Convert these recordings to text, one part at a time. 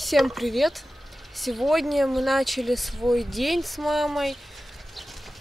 Всем привет! Сегодня мы начали свой день с мамой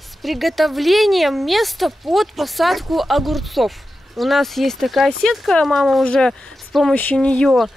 с приготовлением места под посадку огурцов. У нас есть такая сетка, мама уже с помощью нее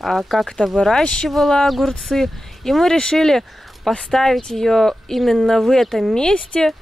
а, как-то выращивала огурцы, и мы решили поставить ее именно в этом месте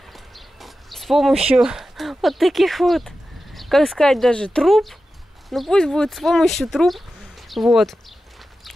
с помощью вот таких вот, как сказать, даже труб. Ну пусть будет с помощью труб. Вот.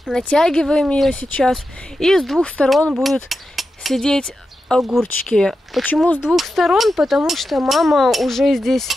Натягиваем ее сейчас. И с двух сторон будут сидеть огурчики. Почему с двух сторон? Потому что мама уже здесь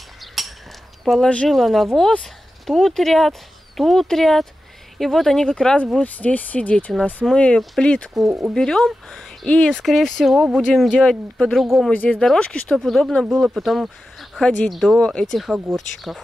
положила навоз. Тут ряд, тут ряд. И вот они как раз будут здесь сидеть у нас. Мы плитку уберем и, скорее всего, будем делать по-другому здесь дорожки, чтобы удобно было потом ходить до этих огурчиков.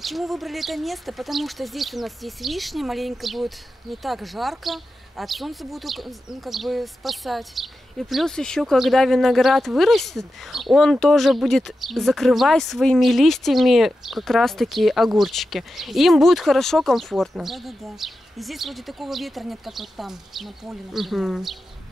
Почему выбрали это место? Потому что здесь у нас есть вишня, маленько будет не так жарко, от солнца будет ну, как бы спасать. И плюс еще, когда виноград вырастет, он тоже будет закрывать своими листьями как раз таки огурчики. Им будет хорошо, комфортно. Да, да, да. И здесь вроде такого ветра нет, как вот там, на поле, например. Угу.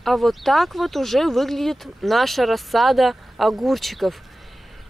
А вот так вот уже выглядит наша рассада огурчиков.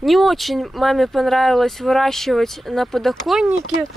Не очень маме понравилось выращивать на подоконнике.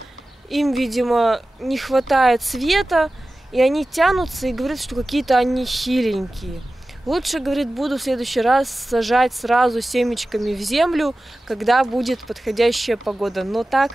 Им, видимо, не хватает света, и они тянутся и говорят, что какие-то они хиленькие. Лучше, говорит, буду в следующий раз сажать сразу семечками в землю, когда будет подходящая погода. Но так,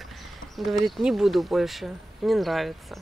говорит, не буду больше, не нравится.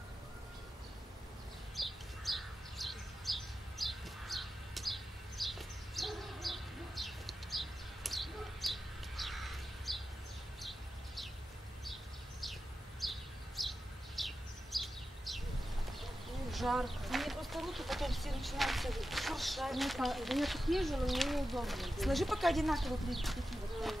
жарко. Мне просто руки потом все начинаются шуршать. Да я тут езжу, но мне неудобно. Сложи пока одинаково плитки. Такие вот.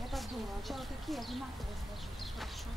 Я так думаю. Сначала такие одинаковые сложи. Хорошо.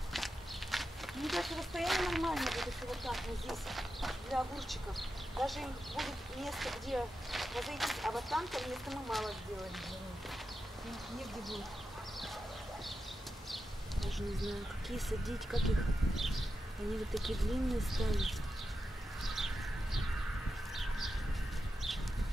Мне кажется, расстояние нормальное будет, если вот так вот здесь для огурчиков. Даже будет место, где разойтись, а вот там-то места мы мало сделали. Негде будет. Даже не знаю, какие садить, как их. Они вот такие длинные стали.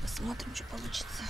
Посмотрим, что получится.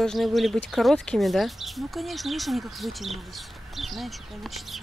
Должны были быть короткими, да? Ну, конечно, видишь, они как вытянулись. Не знаю, что получится.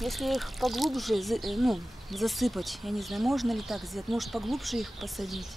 Если их поглубже, ну, засыпать, я не знаю, можно ли так сделать, может поглубже их посадить,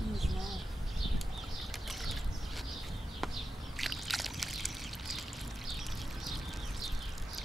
не знаю.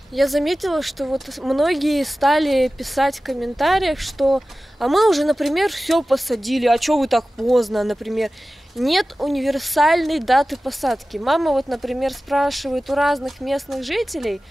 Я заметила, что вот многие стали писать в комментариях, что а мы уже, например, все посадили, а что вы так поздно, например. Нет универсальной даты посадки. Мама вот, например, спрашивает у разных местных жителей,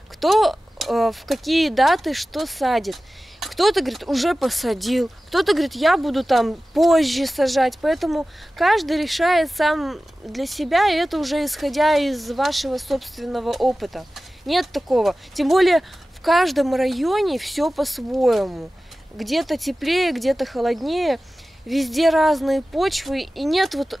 кто в какие даты что садит. Кто-то говорит, уже посадил, кто-то говорит, я буду там позже сажать. Поэтому каждый решает сам для себя, и это уже исходя из вашего собственного опыта. Нет такого. Тем более в каждом районе все по-своему. Где-то теплее, где-то холоднее везде разные почвы, и нет вот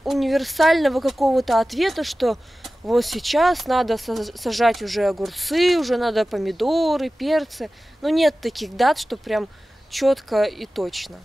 универсального какого-то ответа, что вот сейчас надо сажать уже огурцы, уже надо помидоры, перцы. Но нет таких дат, что прям четко и точно.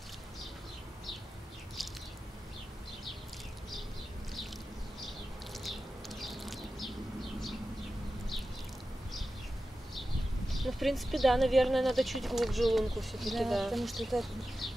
Ну, в принципе, да, наверное, надо чуть глубже лунку все-таки, да, да. Потому что это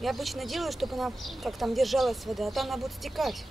Я обычно делаю, чтобы она как там держалась вода, а то она будет стекать.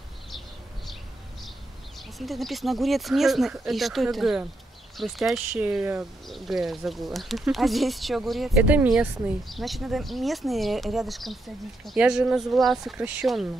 Смотри, написано огурец местный. Х- и это что это? ХГ. Хрустящий Г забыла. А здесь что, огурец? Это местный. Значит, надо местные рядышком садить. Я же назвала сокращенно.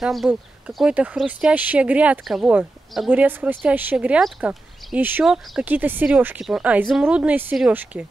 Там был какой-то хрустящая грядка. Во, огурец хрустящая грядка. И еще какие-то сережки. А, изумрудные сережки.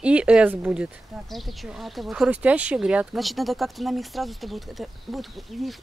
И С будет. Так, а это что? А это вот. Хрустящая грядка. Значит, надо как-то нам их сразу с тобой. Это будет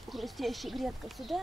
хрустящая грядка сюда.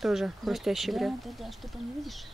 Тоже хрустящая да, грядка. Да, да, чтобы они, видишь?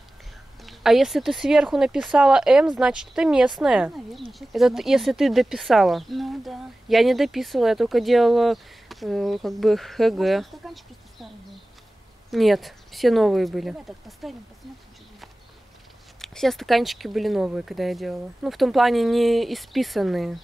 А если ты сверху написала М, значит это местная. Ну, наверное, Это посмотрим. если ты дописала. Ну, да. Я не дописывала, я только делала э, как бы Может, ХГ. стаканчик просто старый был. Нет, все новые были. Давай так поставим, посмотрим, что будет. Все стаканчики были новые, когда я делала. Ну, в том плане не исписанные.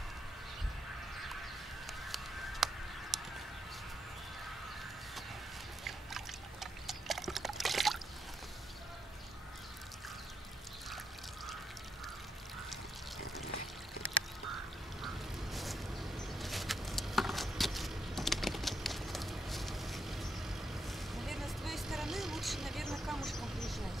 Наверное, с твоей стороны лучше, наверное, камушком прижать.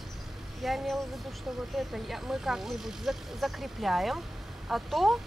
Я имела в виду, что вот это я- мы как-нибудь зак- закрепляем, а то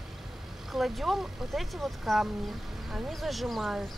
кладем вот эти вот камни. Они зажимают.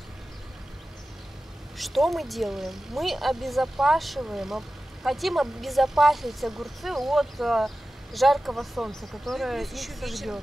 Что мы делаем? Мы обезопашиваем, об- хотим обезопасить огурцы от э, жаркого солнца, которое Плюс их было.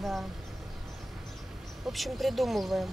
Да. В общем, придумываем.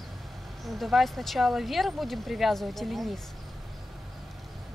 Ну, давай сначала вверх будем привязывать или Давай. низ?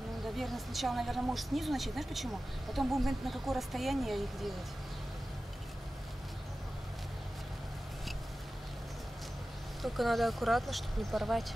Ну, наверное, сначала, наверное, можешь снизу начать. Знаешь почему? Потом будем на какое расстояние их делать. Только надо аккуратно, чтобы не порвать.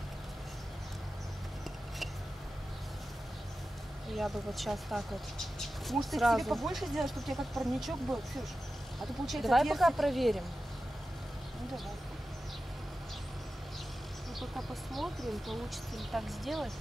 Я бы вот сейчас так вот. Может, Сразу. тебе побольше сделать, чтобы у тебя как парничок был, Ксюш? А то получается Давай отверстие- пока проверим. Ну, давай. Мы пока посмотрим, получится ли так сделать.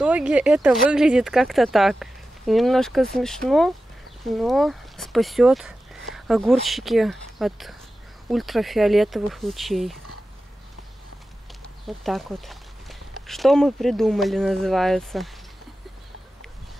Итоге это выглядит как-то так. Немножко смешно, но спасет огурчики от ультрафиолетовых лучей. Вот так вот. Что мы придумали, называется.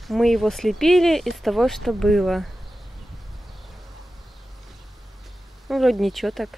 Мы его слепили из того, что было. Ну, вроде ничего так.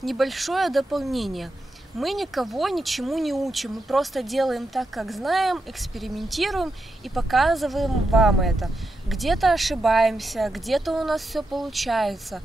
Небольшое дополнение. Мы никого ничему не учим, мы просто делаем так, как знаем, экспериментируем и показываем вам это. Где-то ошибаемся, где-то у нас все получается.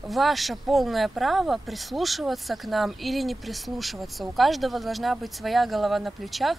Ваше полное право прислушиваться к нам или не прислушиваться. У каждого должна быть своя голова на плечах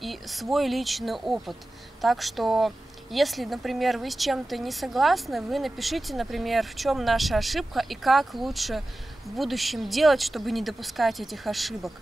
и свой личный опыт. Так что, если, например, вы с чем-то не согласны, вы напишите, например, в чем наша ошибка и как лучше в будущем делать, чтобы не допускать этих ошибок.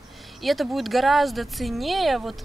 И это будет гораздо ценнее вот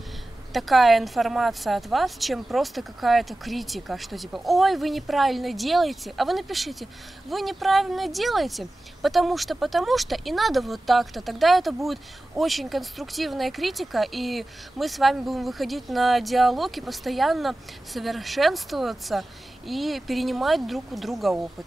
такая информация от вас, чем просто какая-то критика, что типа, ой, вы неправильно делаете, а вы напишите, вы неправильно делаете, потому что, потому что, и надо вот так-то, тогда это будет очень конструктивная критика, и мы с вами будем выходить на диалог и постоянно совершенствоваться и перенимать друг у друга опыт.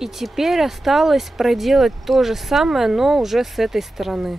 И теперь осталось проделать то же самое, но уже с этой стороны.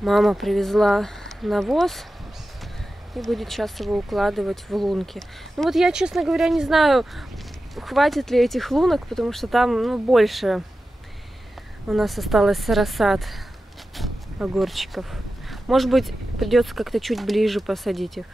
Мама привезла навоз и будет сейчас его укладывать в лунки. Ну вот я, честно говоря, не знаю, хватит ли этих лунок, потому что там ну, больше у нас осталось рассад огурчиков. Может быть, придется как-то чуть ближе посадить их.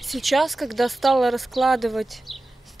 Сейчас, когда стала раскладывать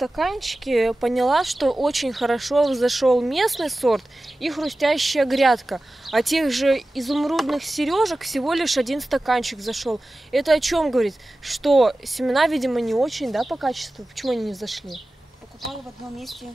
стаканчики, поняла, что очень хорошо взошел местный сорт и хрустящая грядка. А тех же изумрудных сережек всего лишь один стаканчик зашел. Это о чем говорит? Что семена, видимо, не очень, да, по качеству. Почему они не взошли? Покупала в одном месте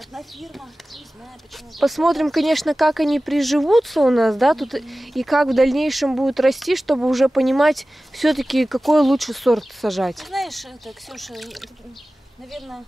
Одна фирма, не знаю почему. Посмотрим, конечно, как они приживутся у нас, да, тут и как в дальнейшем будут расти, чтобы уже понимать все-таки, какой лучше сорт сажать. Ты знаешь, это, Ксюша, наверное,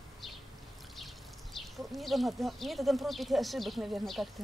методом, методом проб и ошибок, наверное, как-то.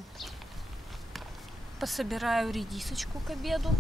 Пособираю редисочку к обеду.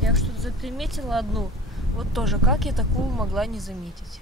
Я что-то заприметила одну. Вот тоже, как я такую могла не заметить.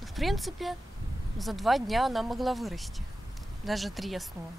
Ну, в принципе, за два дня она могла вырасти. Даже треснула.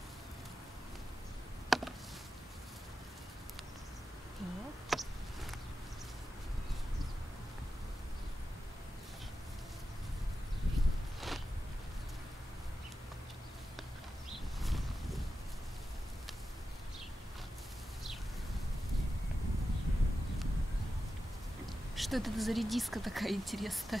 Что это за редиска такая интересная?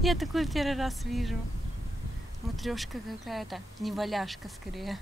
Я такой первый раз вижу. Матрешка какая-то. Не валяшка скорее.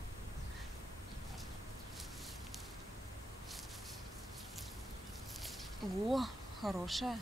О, хорошая.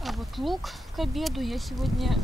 А вот лук к обеду я сегодня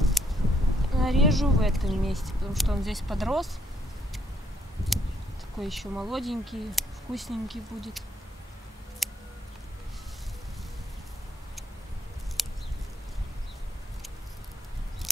нарежу в этом месте, потому что он здесь подрос. Такой еще молоденький, вкусненький будет.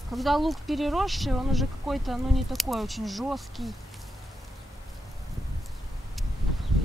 Когда лук переросший, он уже какой-то, ну не такой, очень жесткий.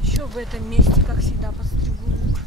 Еще в этом месте, как всегда, подстригу лук.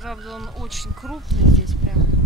Правда, он очень крупный здесь прям.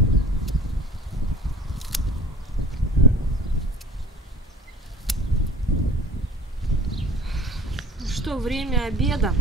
Что, время обеда.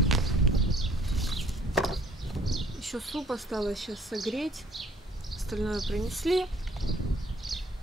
Еще суп осталось сейчас согреть. Остальное принесли.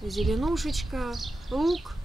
Зеленушечка, лук,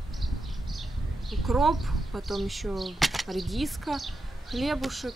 укроп, потом еще редиска, хлебушек,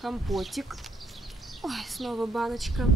компотик. Ой, снова баночка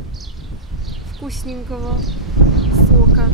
вкусненького сока.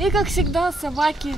И, как всегда, собаки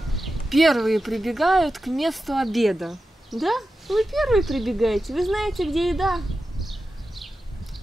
первые прибегают к месту обеда. Да? Вы первые прибегаете, вы знаете, где еда.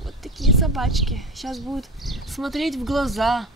Вот такие собачки. Сейчас будут смотреть в глаза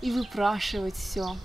и выпрашивать все.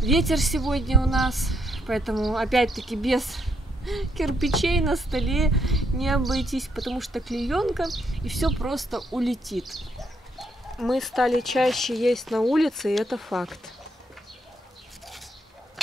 Ветер сегодня у нас, поэтому опять-таки без кирпичей на столе не обойтись, потому что клеенка и все просто улетит. Мы стали чаще есть на улице, и это факт.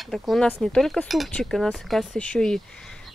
Так у нас не только супчик, у нас, оказывается, еще и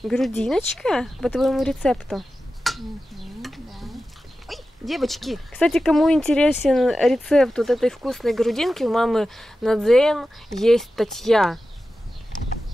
грудиночка по твоему рецепту. Девочки, Кстати, кому интересен рецепт вот этой вкусной грудинки, у мамы на Дзен есть статья.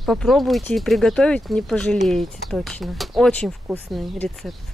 Попробуйте и приготовить, не пожалеете точно. Очень вкусный рецепт.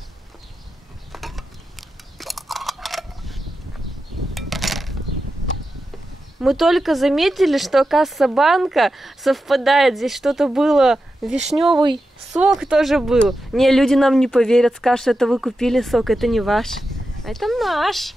Мы только заметили, что касса банка совпадает. Здесь что-то было, вишневый сок тоже был. Не, люди нам не поверят, скажут, это вы купили сок, это не ваш. А это наш.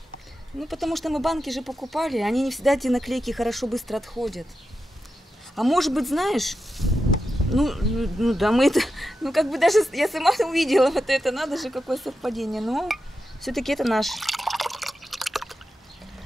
ну потому что мы банки же покупали, они не всегда эти наклейки хорошо быстро отходят. А может быть, знаешь, ну, ну да, мы это, ну как бы даже я сама увидела вот это, надо же, какое совпадение, но все-таки это наш.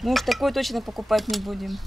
Мы уж такой точно покупать не будем.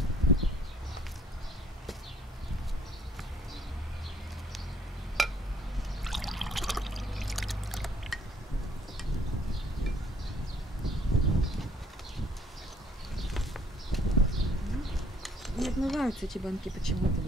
Не отмываются эти банки почему-то.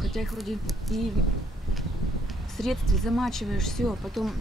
Хотя их вроде и в средстве замачиваешь, все, потом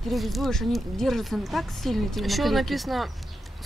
стерилизуешь, они держатся так сильно Еще написано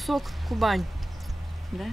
сок Кубань. Да?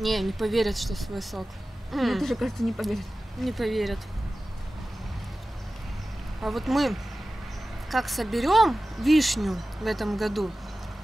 Не, не поверят, что свой сок. Мне М, тоже кажется, не поверят. Не поверят. А вот мы как соберем вишню в этом году,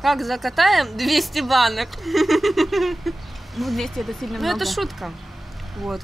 как закатаем 200 банок. Ну, 200 это сильно Ну много. это шутка. Вот.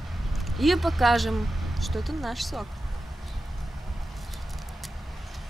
И покажем, что это наш сок.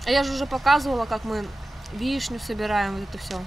А я же уже показывала, как мы вишню собираем, вот это все.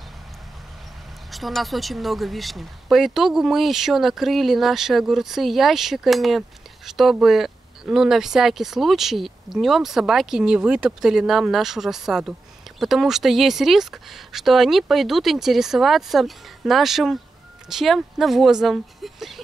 Что у нас очень много вишни. По итогу мы еще накрыли наши огурцы ящиками, чтобы, ну, на всякий случай, днем собаки не вытоптали нам нашу рассаду. Потому что есть риск, что они пойдут интересоваться нашим чем? Навозом.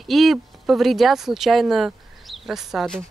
И повредят случайно рассаду.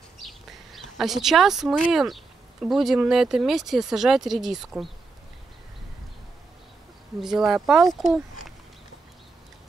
А сейчас мы будем на этом месте сажать редиску. Взяла я палку,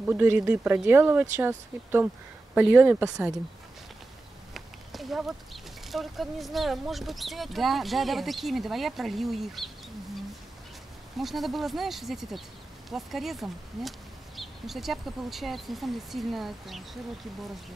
буду ряды проделывать сейчас, и потом польем и посадим. Я вот только не знаю, может быть сделать Да, вот да, да, вот такими. Давай я пролью их. Может, надо было, знаешь, взять этот плоскорезом, нет? Потому что чапка получается, на самом деле, сильно это, широкие борозды.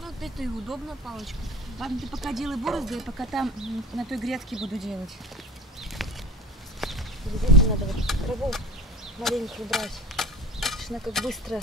Ну, вот это и удобно палочка. Ладно, ты пока делай борозды, я пока там на той грядке буду делать. Здесь надо вот траву маленькую убрать. Она как быстро.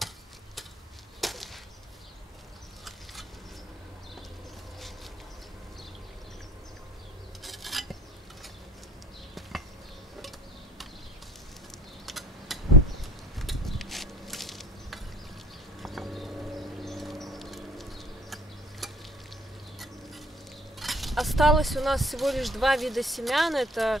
Осталось у нас всего лишь два вида семян. Это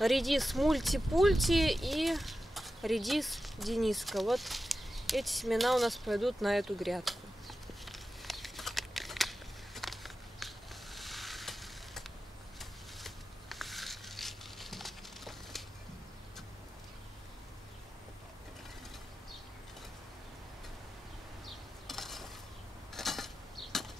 редис мультипульти и редис Дениска. Вот эти семена у нас пойдут на эту грядку.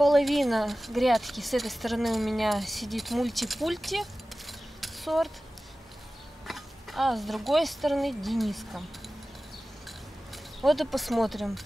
Половина грядки с этой стороны у меня сидит мультипульти сорт, а с другой стороны Дениска. Вот и посмотрим,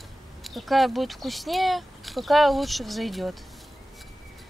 какая будет вкуснее, какая лучше взойдет.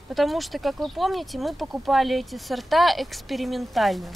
Потому что, как вы помните, мы покупали эти сорта экспериментально.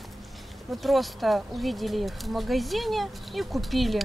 Мы просто увидели их в магазине и купили.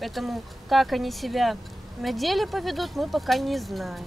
Поэтому как они себя на деле поведут, мы пока не знаем.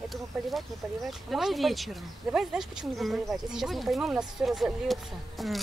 Я думаю, поливать, не поливать. Давай Может, не пол- вечером. Давай, знаешь, почему не будем поливать? Если Ну, сейчас не будем. поймем, у нас все разольется.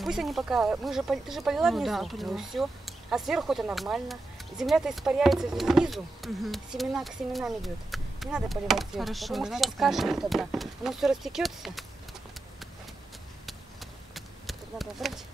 Пусть они пока... Мы же, пол- ты же полила Ну внизу? да, полила. все. А сверху это нормально. Земля-то испаряется здесь снизу. Мгм. Семена к семенам идет. Не надо поливать сверху. Хорошо, потому что сейчас будет одна. Оно все растекется. Тут надо брать.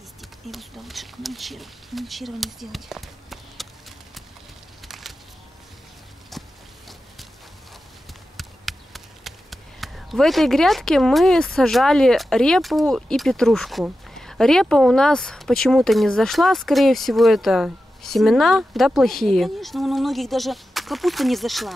Листик. Его сюда лучше мульчировать. Мульчирование сделать. В этой грядке мы сажали репу и петрушку. Репа у нас почему-то не зашла, скорее всего, это семена, да, плохие. Конечно, вон у многих даже капуста не зашла.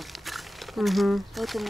Мгм. Поэтому...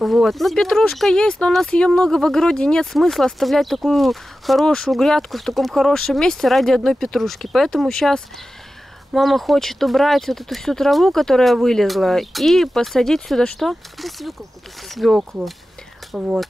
Вот. Ну, Семена петрушка есть, но у нас ее много в огороде. Нет смысла оставлять такую хорошую грядку в таком хорошем месте ради одной петрушки. Поэтому сейчас мама хочет убрать вот эту всю траву, которая вылезла, и посадить сюда что? Да свеколку посадить. Свеклу. Вот.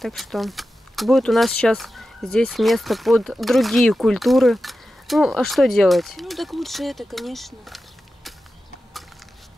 Так что будет у нас сейчас здесь место под другие культуры. Ну, а что делать? Ну, так лучше это, конечно.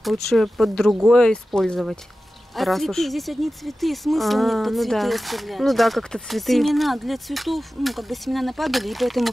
Лучше под другое использовать. А Раз цветы, уж. здесь одни цветы, смысла А, нет под ну цветы да. оставлять. Ну да, как-то цветы. Семена для цветов, ну, как бы семена нападали, и поэтому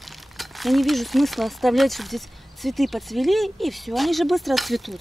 я не вижу смысла оставлять, чтобы здесь цветы подцвели, и все, они же быстро отцветут.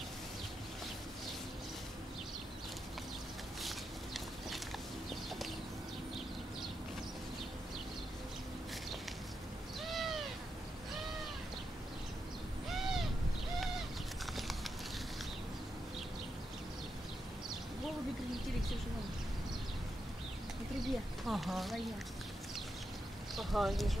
Ага, вижу.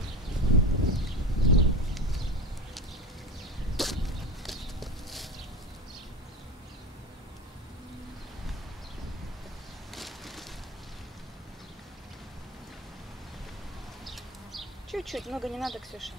Чуть-чуть, много не надо, Ксюша.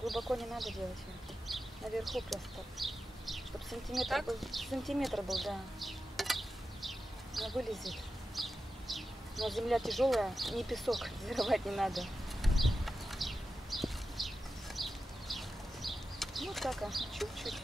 Глубоко не надо делать. Наверху просто. Чтобы сантиметр Так? был. Сантиметр был, да. Она вылезет. Но земля тяжелая, не песок, взрывать не надо. Вот так, а, чуть-чуть.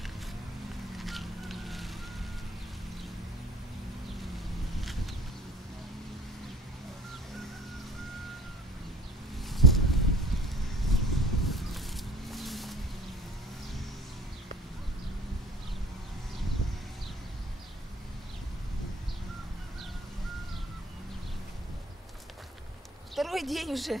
Второй день уже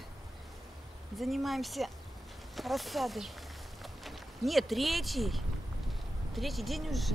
занимаемся рассадой. Нет, третий. Третий день уже.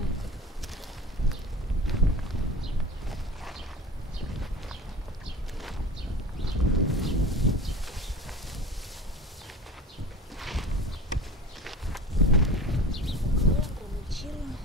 Закроем, промульчируем.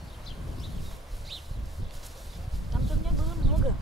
Там-то у меня было много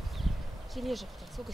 тележек. -то. Сколько,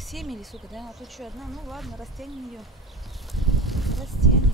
семь или сколько, да? А тут что, одна? Ну ладно, растянем ее. Растянем.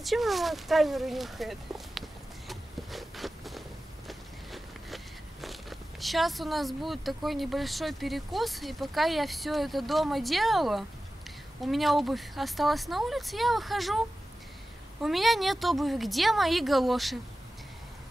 Ну зачем мама камеру нюхает? Сейчас у нас будет такой небольшой перекус, и пока я все это дома делала, у меня обувь осталась на улице, я выхожу. У меня нет обуви, где мои галоши?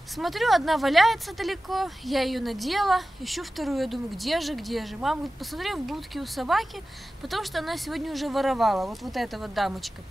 Смотрю, одна валяется далеко, я ее надела, ищу вторую, я думаю, где же, где же? Мама говорит, посмотри в будке у собаки, потому что она сегодня уже воровала, вот, вот эта вот дамочка.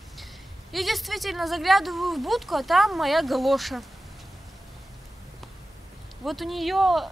И действительно заглядываю в будку, а там моя галоша. Вот у нее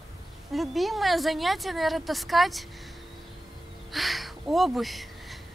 любимое занятие, наверное, таскать обувь.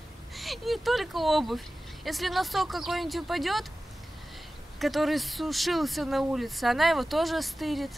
Не только обувь. Если носок какой-нибудь упадет, который сушился на улице, она его тоже стырит.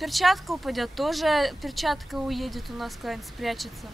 Перчатка упадет, тоже перчатка уедет у нас куда-нибудь спрячется.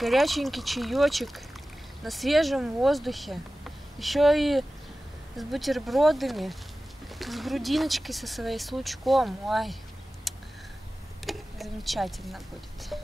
Горяченький чаечек на свежем воздухе, еще и с бутербродами, с грудиночкой со своей, с лучком. Ой, замечательно будет.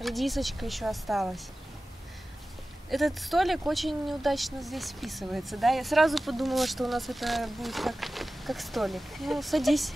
Редисочка еще осталась. Этот столик очень неудачно здесь вписывается, да? Я сразу подумала, что у нас это будет как, как столик. Ну, садись.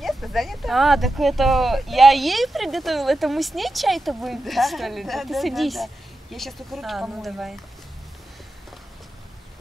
Место занято. А, так это я ей приготовила. Это мы с ней чай-то будем пить, Да, что ли? да, Да ты да, да, садись. да. Я сейчас только руки А, ну помою. давай.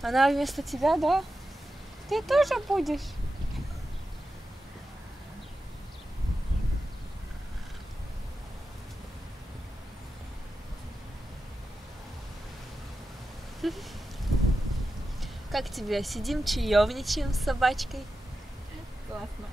Она вместо тебя, да? Ты тоже будешь? Как тебе? Сидим чаевничаем с собачкой. Классно.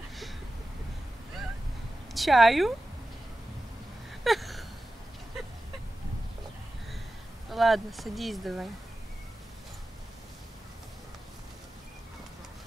Чаю? Ладно, садись давай.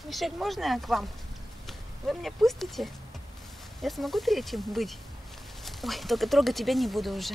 Мишель, можно я к вам? Вы меня пустите? Я смогу третьим быть? Ой, только трогать тебя не буду уже.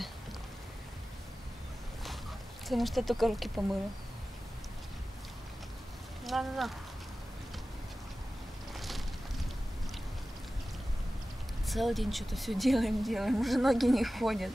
Потому что я только руки помыла. На-на-на. Целый день что-то все делаем, делаем. Уже ноги не ходят.